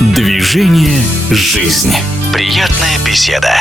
Движение «Жизнь». Приятная беседа.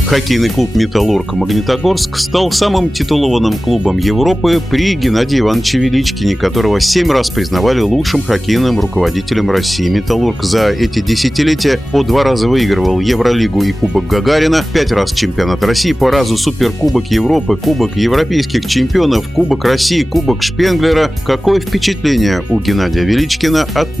Хоккейный клуб «Металлург» Магнитогорск стал самым титулованным клубом Европы при Геннадии Ивановиче Величкине, которого семь раз признавали лучшим хоккейным руководителем России. «Металлург» за эти десятилетия по два раза выигрывал Евролигу и Кубок Гагарина, пять раз чемпионат России, по разу Суперкубок Европы, Кубок европейских чемпионов, Кубок России, Кубок Шпенглера. Какое впечатление у Геннадия Величкина от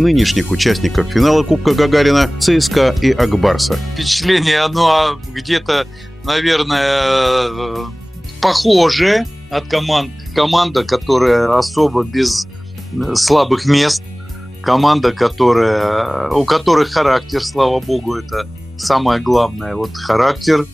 нынешних участников финала Кубка Гагарина ЦСКА и Акбарса? Впечатление, оно где-то наверное, похожие от команд. Команда, которая особо без слабых мест. Команда, которая, у которой характер, слава богу, это самое главное. Вот характер,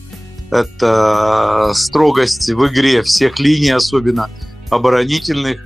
это строгость в игре всех линий, особенно оборонительных.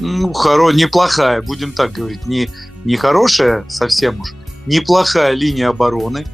Ну, хоро, неплохая, будем так говорить, не, не хорошая совсем уж, неплохая линия обороны,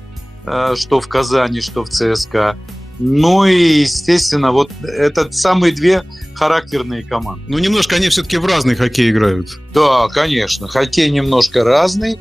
э, что в Казани, что в ЦСКА. Ну и, естественно, вот это самые две характерные команды. Ну, немножко они все-таки в разный хоккей играют. Да, конечно. Хоккей немножко разный.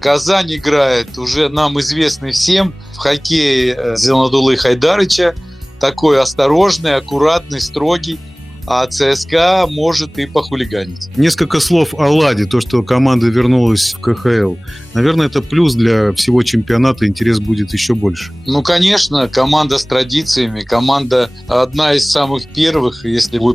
Казань играет уже нам известный всем в хоккее э, Зеленодулы Хайдарыча. Такой осторожный, аккуратный, строгий а ЦСКА может и похулиганить. Несколько слов о «Ладе», то, что команда вернулась в КХЛ. Наверное, это плюс для всего чемпионата, интерес будет еще больше. Ну, конечно, команда с традициями, команда одна из самых первых, если вы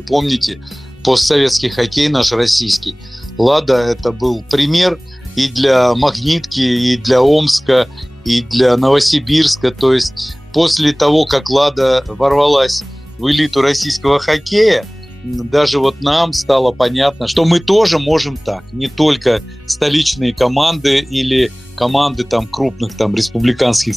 помните, постсоветский хоккей наш российский. «Лада» — это был пример и для «Магнитки», и для Омска, и для Новосибирска. То есть после того, как «Лада» ворвалась в элиту российского хоккея, даже вот нам стало понятно, что мы тоже можем так. Не только столичные команды или команды там крупных там республиканских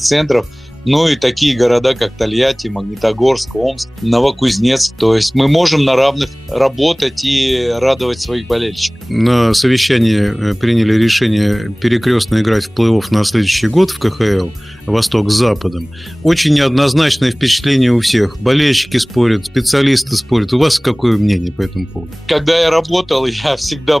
центров, ну и такие города, как Тольятти, Магнитогорск, Омск, Новокузнец. То есть мы можем на равных работать и радовать своих болельщиков. На совещании э, приняли решение перекрестно играть в плей-офф на следующий год в КХЛ «Восток с Западом». Очень неоднозначное впечатление у всех. Болельщики спорят, специалисты спорят. У вас какое мнение по этому поводу? Когда я работал, я всегда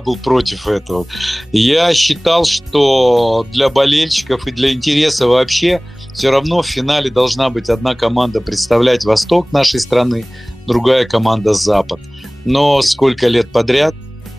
был против этого. Я считал, что для болельщиков и для интереса вообще – все равно в финале должна быть одна команда представлять восток нашей страны, другая команда запад. Но сколько лет подряд,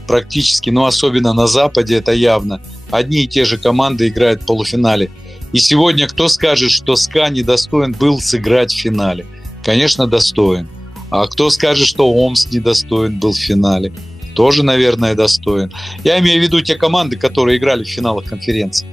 практически, ну особенно на Западе это явно, одни и те же команды играют в полуфинале. И сегодня кто скажет, что СКА недостоин был сыграть в финале? Конечно, достоин. А кто скажет, что Омск недостоин был в финале? Тоже, наверное, достоин. Я имею в виду те команды, которые играли в финалах конференции.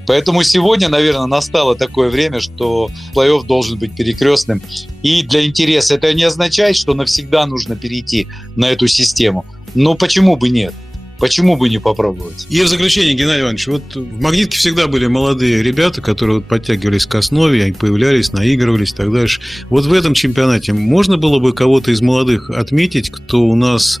Поэтому сегодня, наверное, настало такое время, что плей-офф должен быть перекрестным. И для интереса это не означает, что навсегда нужно перейти на эту систему. Но почему бы нет? Почему бы не попробовать? И в заключение, Геннадий Иванович, вот в «Магнитке» всегда были молодые ребята, которые вот подтягивались к основе, они появлялись, наигрывались и так дальше. Вот в этом чемпионате можно было бы кого-то из молодых отметить, кто у нас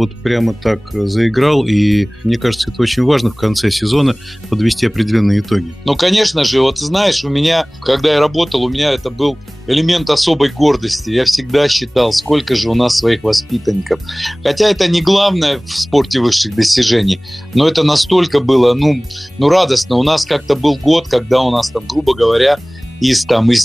вот прямо так заиграл, и мне кажется, это очень важно в конце сезона подвести определенные итоги. Ну, конечно же, вот знаешь, у меня, когда я работал, у меня это был элемент особой гордости. Я всегда считал, сколько же у нас своих воспитанников. Хотя это не главное в спорте высших достижений, но это настолько было, ну, ну радостно. У нас как-то был год, когда у нас там, грубо говоря, из, там, из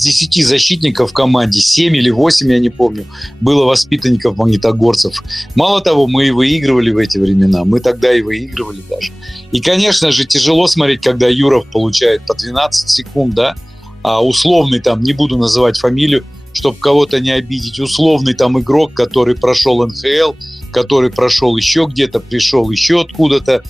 10 защитников в команде, 7 или 8, я не помню, было воспитанников магнитогорцев. Мало того, мы и выигрывали в эти времена, мы тогда и выигрывали даже. И, конечно же, тяжело смотреть, когда Юров получает по 12 секунд, да, а условный там, не буду называть фамилию, чтобы кого-то не обидеть, условный там игрок, который прошел НХЛ, который прошел еще где-то, пришел еще откуда-то,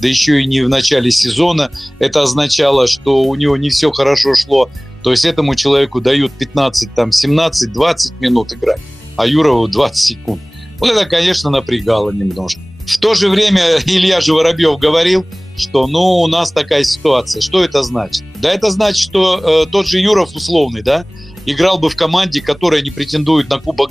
да еще и не в начале сезона. Это означало, что у него не все хорошо шло то есть этому человеку дают 15, там, 17, 20 минут играть, а Юрову 20 секунд. Вот это, конечно, напрягало немножко. В то же время Илья же Воробьев говорил, что ну у нас такая ситуация. Что это значит? Да это значит, что э, тот же Юров условный, да, играл бы в команде, которая не претендует на Кубок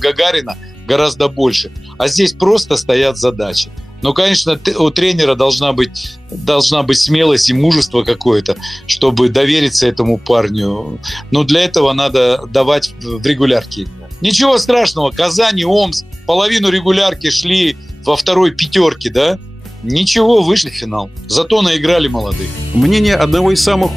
Гагарина гораздо больше. А здесь просто стоят задачи. Но, конечно, у тренера должна быть, должна быть смелость и мужество какое-то, чтобы довериться этому парню. Но для этого надо давать в регулярке. Ничего страшного, Казани, Омск, половину регулярки шли во второй пятерке, да? Ничего, вышли в финал. Зато наиграли молодых. Мнение одного из самых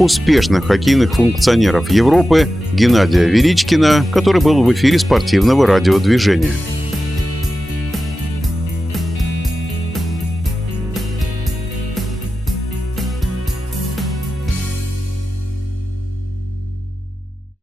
успешных хоккейных функционеров Европы Геннадия Величкина, который был в эфире спортивного радиодвижения.